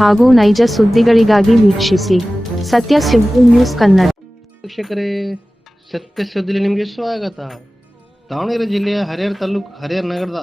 ಹಾಗೂ ನೈಜ ಸುದ್ದಿಗಳಿಗಾಗಿ ವೀಕ್ಷಿಸಿ. ಸತ್ಯ ಸುದ್ದಿ ನ್ಯೂಸ್ ಕನ್ನಡ. ವೀಕ್ಷಕರೇ, ಸತ್ಯ ಸುದ್ದಿಲಿ ನಿಮಗೆ ಸ್ವಾಗತ. ದಾವಣಗೆರೆ ಜಿಲ್ಲೆಯ ಹರಿಹರ ತಾಲೂಕು ಹರಿಹರ ನಗರದ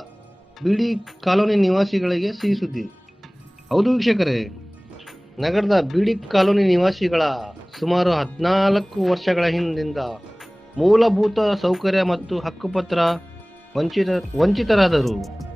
ಬಿಡಿ ಕಾಲೋನಿ ನಿವಾಸಿಗಳಿಗೆ ಸಿಹಿ ಸುದ್ದಿ. ಹೌದು ವೀಕ್ಷಕರೇ, ನಗರದ ಬಿಡಿ ಕಾಲೋನಿ ನಿವಾಸಿಗಳ ಸುಮಾರು ಹದಿನಾಲ್ಕು ವರ್ಷಗಳ ಹಿಂದಿಂದ ಮೂಲಭೂತ ಸೌಕರ್ಯ ಮತ್ತು ಹಕ್ಕುಪತ್ರ ವಂಚಿತ, ವಂಚಿತರಾದರು.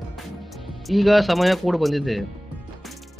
ಈಗ ಸಮಯ ಕೂಡ ಬಂದಿದೆ.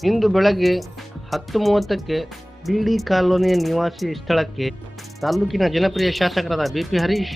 ಇಂದು ಬೆಳಗ್ಗೆ ಹತ್ತು ಮೂವತ್ತಕ್ಕೆ ಬಿಡಿ ಕಾಲೋನಿಯ ನಿವಾಸಿ ಸ್ಥಳಕ್ಕೆ ತಾಲೂಕಿನ ಜನಪ್ರಿಯ ಶಾಸಕರಾದ ಬಿ ಪಿ ಹರೀಶ್,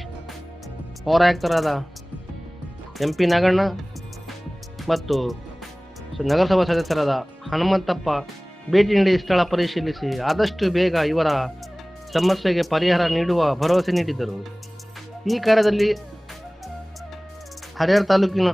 ಪೌರಾಯುಕ್ತರಾದ ಎಂ ಪಿ ನಾಗಣ್ಣ ಮತ್ತು ನಗರಸಭಾ ಸದಸ್ಯರಾದ ಹನುಮಂತಪ್ಪ ಭೇಟಿ ನೀಡಿ ಸ್ಥಳ ಪರಿಶೀಲಿಸಿ ಆದಷ್ಟು ಬೇಗ ಇವರ ಸಮಸ್ಯೆಗೆ ಪರಿಹಾರ ನೀಡುವ ಭರವಸೆ ನೀಡಿದರು ಈ ಕಾರ್ಯದಲ್ಲಿ ಹರಿಹರ ತಾಲೂಕಿನ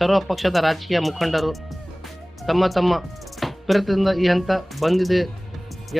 ಸರ್ವ ಪಕ್ಷದ ರಾಜಕೀಯ ಮುಖಂಡರು ತಮ್ಮ ತಮ್ಮ ಪ್ರಯತ್ನದಿಂದ ಈ ಹಂತ ಬಂದಿದೆ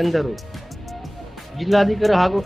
ಎಂದರು. ಜಿಲ್ಲಾಧಿಕಾರಿ ಹಾಗೂ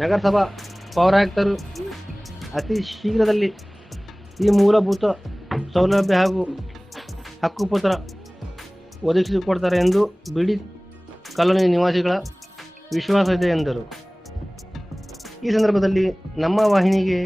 ನಗರಸಭಾ ಪೌರಾಯುಕ್ತರು ಅತಿ ಶೀಘ್ರದಲ್ಲಿ ಈ ಮೂಲಭೂತ ಸೌಲಭ್ಯ ಹಾಗೂ ಹಕ್ಕುಪತ್ರ ಒದಗಿಸಿಕೊಡ್ತಾರೆ ಎಂದು ಬಿಡಿ ಕಾಲೋನಿ ನಿವಾಸಿಗಳ ವಿಶ್ವಾಸ ಇದೆ ಎಂದರು. ಈ ಸಂದರ್ಭದಲ್ಲಿ ನಮ್ಮ ವಾಹಿನಿಗೆ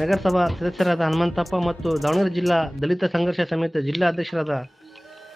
ನಗರಸಭಾ ಸದಸ್ಯರಾದ ಹನುಮಂತಪ್ಪ ಮತ್ತು ದಾವಣಗೆರೆ ಜಿಲ್ಲಾ ದಲಿತ ಸಂಘರ್ಷ ಸಮಿತಿ ಜಿಲ್ಲಾ ಅಧ್ಯಕ್ಷರಾದ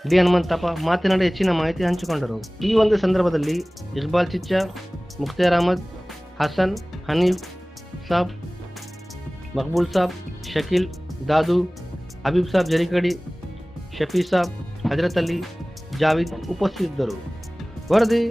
ಡಿ ಹನುಮಂತಪ್ಪ ಮಾತನಾಡಿ ಹೆಚ್ಚಿನ ಮಾಹಿತಿ ಹಂಚಿಕೊಂಡರು. ಈ ಒಂದು ಸಂದರ್ಭದಲ್ಲಿ ಇಕ್ಬಾಲ್ ಚಿಚ್ಚ ಮುಖ್ತಾರ್ ಅಹಮದ್, ಹಸನ್, ಹನೀಫ್ ಸಾಬ್, ಮಕ್ಬೂಲ್ ಸಾಬ್, ಶಕೀಲ್, ದಾದು ಹಬೀಬ್ ಸಾಬ್ ಜರಿಕಡಿ, ಶಫಿ ಸಾಬ್, ಹಜರತ್ ಅಲಿ, ಜಾವಿದ್ ಉಪಸ್ಥಿತರಿದ್ದರು. ವರದಿ,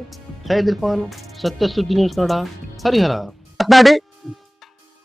ಸೈಯದ್ ಇರ್ಫಾನ್ ಸತ್ಯ ಸುದ್ದಿ ನ್ಯೂಸ್ ಕನ್ನಡ ಹರಿಹರ.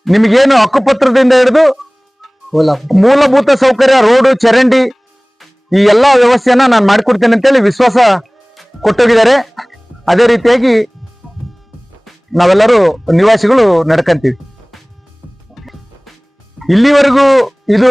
ನಿಮಗೇನು ಹಕ್ಕುಪತ್ರದಿಂದ ಹಿಡಿದು ಮೂಲಭೂತ ಸೌಕರ್ಯ ರೋಡು ಚರಂಡಿ ಈ ಎಲ್ಲಾ ವ್ಯವಸ್ಥೆಯನ್ನ ನಾನು ಮಾಡಿಕೊಡ್ತೇನೆ ಅಂತೇಳಿ ವಿಶ್ವಾಸ ಕೊಟ್ಟೋಗಿದ್ದಾರೆ. ಅದೇ ರೀತಿಯಾಗಿ ನಾವೆಲ್ಲರೂ ನಿವಾಸಿಗಳು ನಡ್ಕಂತೀವಿ. ಇಲ್ಲಿವರೆಗೂ ಇದು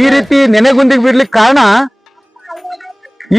ಈ ರೀತಿ ನೆನೆಗುಂದಿಗೆ ಬಿಡ್ಲಿಕ್ಕೆ ಕಾರಣ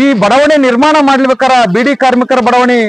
ಈ ಬಡಾವಣೆ ನಿರ್ಮಾಣ ಮಾಡ್ಲಿಬೇಕಾರ ಬಿಡಿ ಕಾರ್ಮಿಕರ ಬಡಾವಣೆ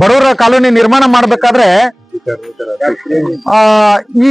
ಬಡವರ ಕಾಲೋನಿ ನಿರ್ಮಾಣ ಮಾಡ್ಬೇಕಾದ್ರೆ ಆ, ಈ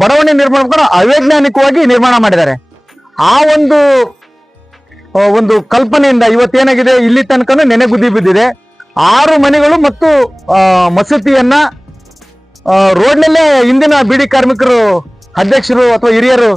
ಬಡವಣೆ ನಿರ್ಮಾಣ ಕೂಡ ಅವೈಜ್ಞಾನಿಕವಾಗಿ ನಿರ್ಮಾಣ ಮಾಡಿದ್ದಾರೆ. ಆ ಒಂದು ಒಂದು ಕಲ್ಪನೆಯಿಂದ ಇವತ್ತೇನಾಗಿದೆ ಇಲ್ಲಿ ತನಕ ನೆನೆಗುದಿ ಬಿದ್ದಿದೆ. ಆರು ಮನೆಗಳು ಮತ್ತು ಮಸೂತಿಯನ್ನ ರೋಡ್ನಲ್ಲೇ ಇಂದಿನ ಬಿಡಿ ಕಾರ್ಮಿಕರು, ಅಧ್ಯಕ್ಷರು ಅಥವಾ ಹಿರಿಯರು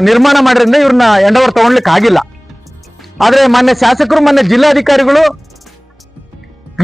ನಿರ್ಮಾಣ ಮಾಡಿದ್ರಿಂದ ಇವ್ರನ್ನ ಎಂಡವರ್ ತಗೊಳ್ಲಿಕ್ಕೆ ಆಗಿಲ್ಲ ಆದ್ರೆ ಮಾನ್ಯ ಶಾಸಕರು, ಮಾನ್ಯ ಜಿಲ್ಲಾಧಿಕಾರಿಗಳು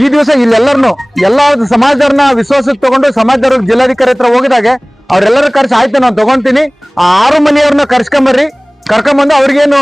ಈ ದಿವಸ ಇಲ್ಲೆಲ್ಲರನ್ನು ಎಲ್ಲ ಸಮಾಜದವ್ರನ್ನ ವಿಶ್ವಾಸಕ್ಕೆ ತಗೊಂಡು ಸಮಾಜದವ್ರ ಜಿಲ್ಲಾಧಿಕಾರಿ ಹತ್ರ ಹೋಗಿದಾಗ, ಅವ್ರೆಲ್ಲರ ಕರ್ಸಿ, ಆಯ್ತು ನಾನು ತಗೊಂತೀನಿ. ಆ ಆರು ಮನೆಯವ್ರನ್ನ ಕರ್ಸ್ಕೊಂಬರ್ರಿ. ಕರ್ಕೊಂಬಂದು ಅವ್ರಿಗೇನು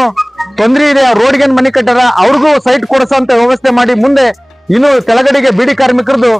ತೊಂದರೆ ಇದೆ, ರೋಡ್ಗೇನು ಮನೆ ಕಟ್ಟಾರ ಅವ್ರಿಗೂ ಸೈಟ್ ಕೊಡಿಸೋಂತ ವ್ಯವಸ್ಥೆ ಮಾಡಿ ಮುಂದೆ ಇನ್ನು ಕೆಳಗಡೆಗೆ ಬಿಡಿ ಕಾರ್ಮಿಕರದು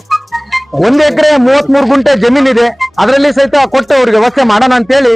ಒಂದ್ ಎಕರೆ ಮೂವತ್ತ್ ಮೂರು ಗುಂಟೆ ಜಮೀನಿದೆ ಅದರಲ್ಲಿ ಸಹಿತ ಕೊಟ್ಟು ಅವ್ರಿಗೆ ವ್ಯವಸ್ಥೆ ಮಾಡೋಣ ಅಂತೇಳಿ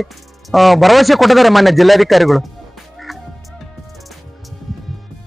ಭರವಸೆ ಕೊಟ್ಟಿದ್ದಾರೆ ಮಾನ್ಯ ಜಿಲ್ಲಾಧಿಕಾರಿಗಳು.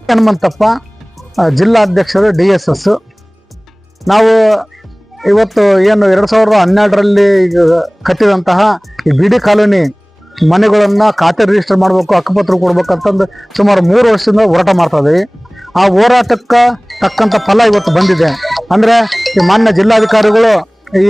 ಹನುಮಂತಪ್ಪ ಜಿಲ್ಲಾಧ್ಯಕ್ಷರು ಡಿ ಎಸ್ ಎಸ್. ನಾವು ಇವತ್ತು ಏನು ಎರಡು ಸಾವಿರದ ಹನ್ನೆರಡರಲ್ಲಿ ಈಗ ಕಟ್ಟಿದಂತಹ ಈ ಬಿಡಿ ಕಾಲೋನಿ ಮನೆಗಳನ್ನು ಖಾತೆ ರಿಜಿಸ್ಟರ್ ಮಾಡಬೇಕು, ಹಕ್ಕುಪತ್ರ ಕೊಡ್ಬೇಕಂತಂದು ಸುಮಾರು ಮೂರು ವರ್ಷದಿಂದ ಹೋರಾಟ ಮಾಡ್ತಾ ಇದ್ದೀವಿ ಆ ಹೋರಾಟಕ್ಕೆ ತಕ್ಕಂಥ ಫಲ ಇವತ್ತು ಬಂದಿದೆ. ಅಂದರೆ ಈ ಮಾನ್ಯ ಜಿಲ್ಲಾಧಿಕಾರಿಗಳು ಈ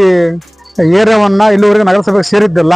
ಏರಿಯಾವನ್ನು ಇಲ್ಲಿವರೆಗೆ ನಗರಸಭೆಗೆ ಸೇರಿದ್ದಿಲ್ಲ.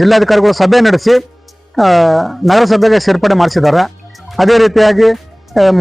ಜಿಲ್ಲಾಧಿಕಾರಿಗಳು ಸಭೆ ನಡೆಸಿ ನಗರಸಭೆಗೆ ಸೇರ್ಪಡೆ ಮಾಡಿಸಿದ್ದಾರೆ. ಅದೇ ರೀತಿಯಾಗಿ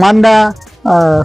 ಮಾನ್ಯ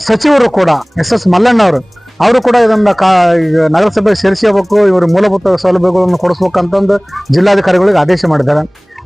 ಸಚಿವರು ಕೂಡ ಎಸ್ ಎಸ್ ಮಲ್ಲಣ್ಣವರು ಅವರು ಕೂಡ ಇದನ್ನ ಕಾ ಈಗ ನಗರಸಭೆಗೆ ಸೇರಿಸಬೇಕು ಇವರು ಮೂಲಭೂತ ಸೌಲಭ್ಯಗಳನ್ನು ಕೊಡಿಸ್ಬೇಕಂತಂದು ಜಿಲ್ಲಾಧಿಕಾರಿಗಳಿಗೆ ಆದೇಶ ಮಾಡಿದ್ದಾರೆ.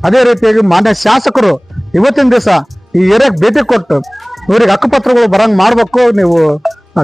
ಅದೇ ರೀತಿಯಾಗಿ ಮಾನ್ಯ ಶಾಸಕರು ಇವತ್ತಿನ ದಿವಸ ಈ ಏರಿಯಾಗೆ ಭೇಟಿ ಕೊಟ್ಟು ಇವರಿಗೆ ಹಕ್ಕುಪತ್ರಗಳು ಬರಂಗ್ ಮಾಡಬೇಕು, ನೀವು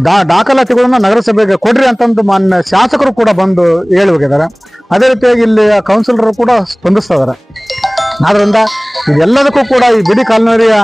ದಾ ದಾಖಲಾತಿಗಳನ್ನ ನಗರಸಭೆಗೆ ಕೊಡ್ರಿ ಅಂತಂದು ಮಾನ್ಯ ಶಾಸಕರು ಕೂಡ ಬಂದು ಹೇಳಿ ಹೋಗಿದ್ದಾರೆ ಅದೇ ರೀತಿಯಾಗಿ ಇಲ್ಲಿ ಕೌನ್ಸಿಲರ್ ಕೂಡ ಸ್ಪಂದಿಸ್ತಾ ಇದಾರೆ ಆದ್ರಿಂದ ಇದೆಲ್ಲದಕ್ಕೂ ಕೂಡ ಈ ಬಿಡಿ ಕಾಲೋನಿಯ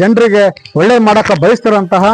ಜನರಿಗೆ ಒಳ್ಳೆ ಮಾಡಕ್ಕೆ ಬಯಸ್ತಿರೋಂತಹ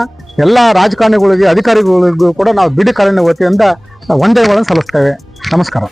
ಎಲ್ಲ ರಾಜಕಾರಣಿಗಳಿಗೆ ಅಧಿಕಾರಿಗಳಿಗೂ ಕೂಡ ನಾವು ಬಿಡಿ ಕಾರಣ ವತಿಯಿಂದ ವಂದನೆಗಳನ್ನು ಸಲ್ಲಿಸ್ತೇವೆ. ನಮಸ್ಕಾರ.